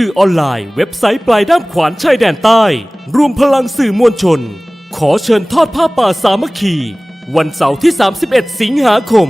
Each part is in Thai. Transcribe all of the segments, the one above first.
ื่อออนไลน์ เว็บไซต์ปลายด้ามขวานชายแดนใต้ รวมพลังสื่อมวลชน ขอเชิญทอดผ้าป่าสามัคคี วันเสาร์ที่ 31 สิงหาคม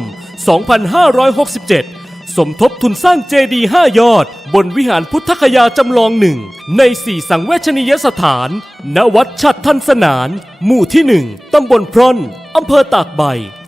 2567 สมทบทุนสร้างเจดีย์5ยอด บนวิหารพุทธคยาจำลองหนึ่ง ในสี่สังเวชนียสถาน ณวัดฉัดทันสนาน หมู่ที่หนึ่งตำบลพร่อนอำเภอตากใบ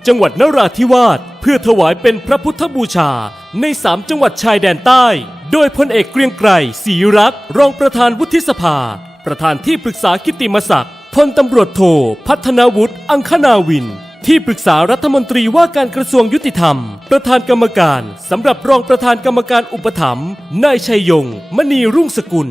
จังหวัดนราธิวาสเพื่อถวายเป็นพระพุทธบูชาในสามจังหวัดชายแดนใต้ โดยพลเอกเกรียงไกรศรีรักษ์รองประธานวุฒิสภา ประธานที่ปรึกษากิตติมศักดิ์พลตำรวจโท พัฒนาวุฒิอังคณาวิน ที่ปรึกษารัฐมนตรีว่าการกระทรวงยุติธรรม ประธานกรรมการสำหรับรองประธานกรรมการอุปถัมภ์นายชัยยง มณีรุ่งสกุล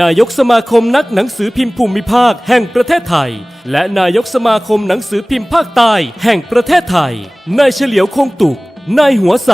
นายกสมาคมนักหนังสือพิมพ์ภูมิภาคแห่งประเทศไทย และนายกสมาคมหนังสือพิมพ์ภาคใต้แห่งประเทศไทยนายเฉลียวคงตุกนายหัวใส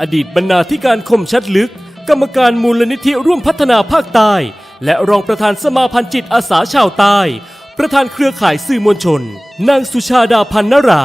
อดีตบรรณาธิการคมชัดลึก กรรมการมูลนิธิร่วมพัฒนาภาคใต้ และรองประธานสมาพันธ์จิตอาสาชาวใต้ ประธานเครือข่ายสื่อมวลชน นางสุชาดาพันนรา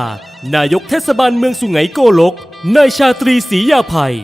นายกเทศบาลเมืองสุไหงโกลก นายชาตรีศรียาภัย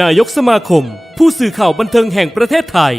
นายกสมาคม ผู้สื่อข่าวบันเทิงแห่งประเทศไทย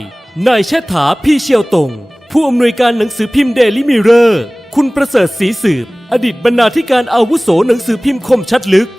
นายเชษฐาพี่เชียวตง ผู้อำนวยการหนังสือพิมพ์เดลิมิเรอร์ คุณประเสริฐศรีสืบ อดีตบรรณาธิการอาวุโสหนังสือพิมพ์คมชัดลึก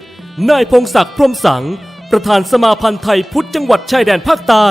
นายพงศักดิ์พรมสัง ประธานสมาพันธ์ไทยพุทธจังหวัดชายแดนภาคใต้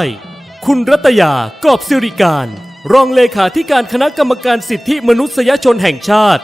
คุณรัตยากอบสิริการ รองเลขาธิการคณะกรรมการสิทธิมนุษยชนแห่งชาติ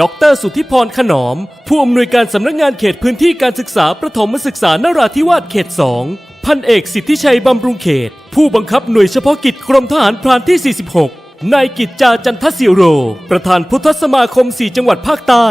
ดรสุทธิพรขนอม ผู้อำนวยการสำนักงานเขตพื้นที่การศึกษาประถมศึกษานราธิวาสเขต 2 พันเอกสิทธิชัยบำรุงเขต ผู้บังคับหน่วยเฉพาะกิจกรมทหารพรานที่ 46นายกิจจาจันทศิโร ประธานพุทธสมาคม 4 จังหวัดภาคใต้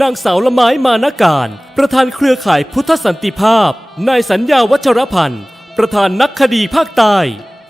นางสาวละไม้มานาการ ประธานเครือข่ายพุทธสันติภาพ นายสัญญาวัชรพันธ์ ประธานนักคดีภาคใต้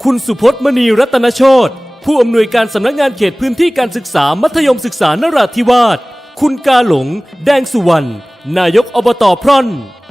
คุณสุพจน์มณีรัตนโชตผู้อำนวยการสำนักงานเขตพื้นที่การศึกษามัธยมศึกษานราธิวาส คุณกาหลง แดงสุวรรณ นายกอบตพร่อน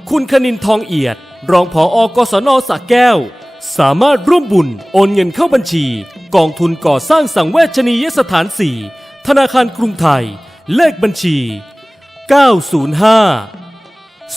คุณคณินทองเอียด รองผออกศนสระแก้ว สามารถร่วมบุญโอนเงินเข้าบัญชี กองทุนก่อสร้างสังเวชนียสถาน 4 ธนาคารกรุงไทย เลขบัญชี 905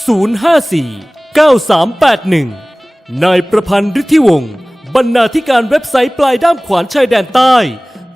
054 9381 นายประพันธ์ฤทธิวงศ์บรรณาธิการเว็บไซต์ปลายด้ามขวานชายแดนใต้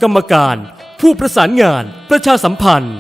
กรรมการ ผู้ประสานงานประชาสัมพันธ์